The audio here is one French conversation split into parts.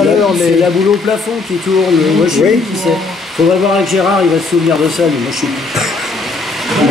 à la boule au plafond qui tourne. Euh, moi, je sais Oui. plus qui c'est. Voir avec Gérard, il va se souvenir de ça, mais moi je sais plus.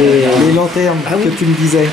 Les- lanternes ah que tu me disais.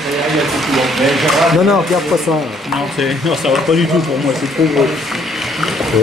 Non, non, regarde pas ça. Non, non, ça va pas du tout pour moi, c'est trop gros.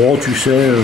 Oh, tu sais. euh,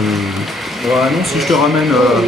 Ouais, non, si je te ramène. Euh,